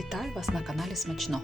Вітаю вас на каналі Смачного.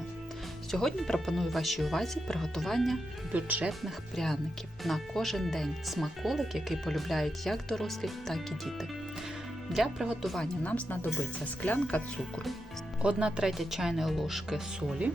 Сьогодні пропоную вашій увазі приготування бюджетних пряників на кожен день. Смаколик, який полюбляють як дорослі, так і діти. Для приготування нам знадобиться склянка цукру, 1 третя чайної ложки солі,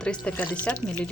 350 мл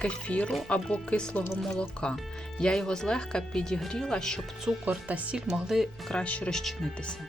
кефіру або кислого молока. Я його злегка підігріла, щоб цукор та сіль могли краще розчинитися.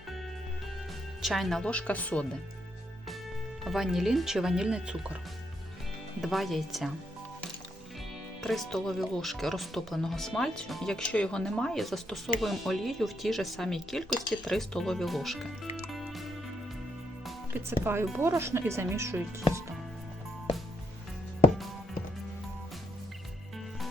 Чайна ложка соди, ванілін чи ванільний цукор, 2 яйця, 3 столові ложки розтопленого смальцю. Якщо його немає, застосовуємо олію в тій же самій кількості 3 столові ложки. Підсипаю борошно і замішую тісто.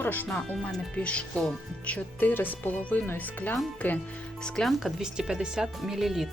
Борошна у мене пішло 4,5 склянки, склянка 250 мл.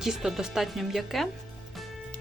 Тісто достатньо м'яке,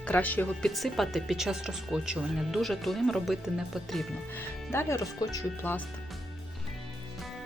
краще його підсипати під час розкочування. Дуже тугим робити не потрібно. Далі розкочую пласт.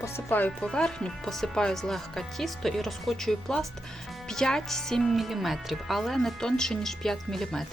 Посипаю поверхню, посипаю злегка тісто і розкочую пласт 5-7 мм, але не тонше, ніж 5 мм.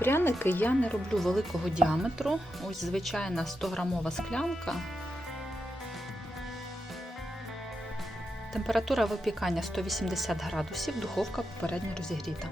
Пряники я не роблю великого діаметру. Ось звичайна 100 грамова склянка. Температура випікання 180 градусів, духовка попередньо розігріта.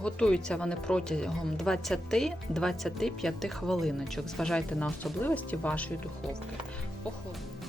Готуються вони протягом 20-25 хвилиночок. Зважайте на особливості вашої духовки. Охолоджуйте.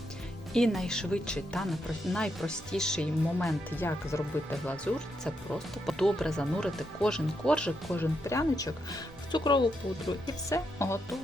І найшвидший та найпростіший момент, як зробити глазур, це просто добре занурити кожен коржик, кожен пряничок в цукрову пудру. І все готове.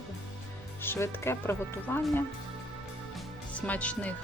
Швидке приготування смачних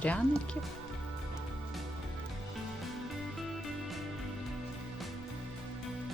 пряників.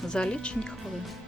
За лічені хвилини.